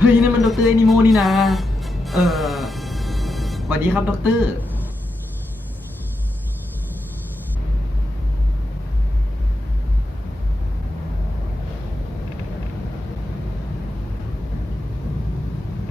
เฮ้ยนี่มันดรแอนิโมนี่นะเออสวัสดีครับด็อกเตอร์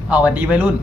เอาสวัสดีวัยรุ่น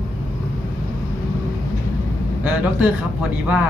เออด็อกเตอร์ครับ พอดีว่า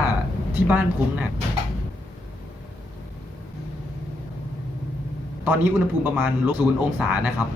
ที่บ้านผมเนี่ยตอนนี้อุณหภูมิประมาณลบศูนย์องศานะครับ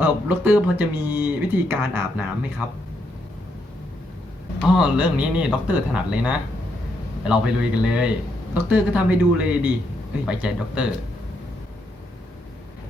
เออด็อกเตอร์พอจะมีวิธีการอาบน้ำไหมครับอ๋อเรื่องนี้นี่ด็อกเตอร์ถนัดเลยนะ เราไปลุยกันเลยด็อกเตอร์ก็ทำให้ดูเลยดิเอ้ยไปใจด็อกเตอร์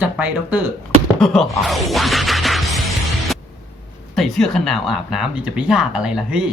จัดไปด็อกเตอร์ ใส่เสื้อขนหนาวอาบน้ำดีจะไปยากอะไรล่ะเฮ้ย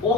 โอ้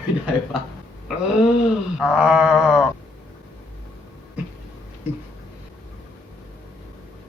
ไม่ได้ปะ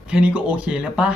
แค่นี้ก็โอเคแล้วปะ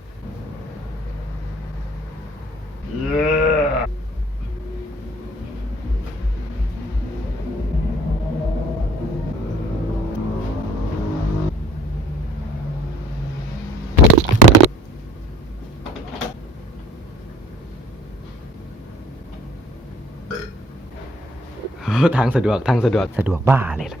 ทางสะดวกทางสะดวกสะดวกบ้าเลยล่ะ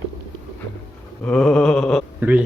เออลุย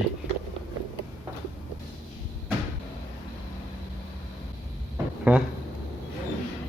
ฮะ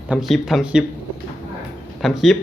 ทำคลิปทำคลิปทำคลิป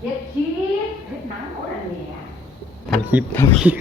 เจ็ดชีวิตเฮ็ดหนังคนละเนี่ยทำคลิปทำคลิป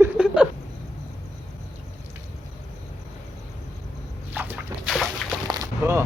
เออ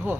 โอ้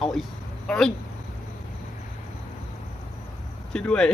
เอาอีกเอ้ยช่วยด้วย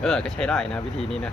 เออ ก็ใช้ได้นะ วิธีนี้นะ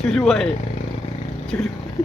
ช่วยด้วย ช่วยด้วย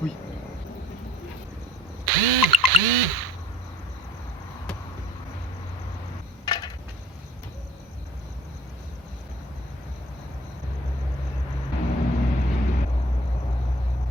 อุ๊ย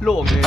โล่งเลย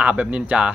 อาบแบบนินจา ก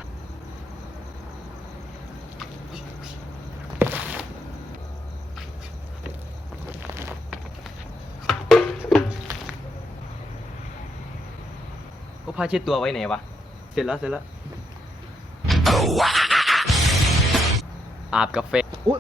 ็ผ้าเช็ดตัวไว้ไหนวะ เสร็จแล้วเสร็จแล้ว อาบกาแฟอุ๊ย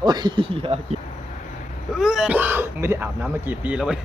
โอ้ยไม่ได้อาบน้ำมากี่ปีแล้ววะ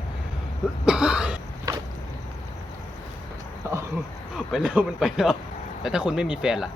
เอาไปแล้วมันไปแล้ว แต่ถ้าคุณไม่มีแฟนล่ะ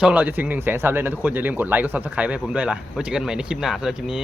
ช่องเราจะถึงหนึ่งแสนซับเลยนะทุกคนอย่าลืมกดไลค์กดซับสไครป์ให้ผมด้วยล่ะไว้เจอกันใหม่ในคลิปหน้าสำหรับคลิปนี้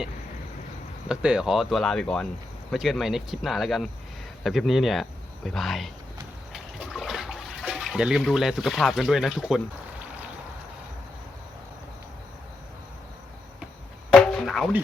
ดรขอตัวลาไปก่อนไว้เจอกันใหม่ในคลิปหน้าแล้วกันแต่คลิปนี้เนี่ยบ๊ายบายอย่าลืมดูแลสุขภาพกันด้วยนะทุกคนหนาวดิ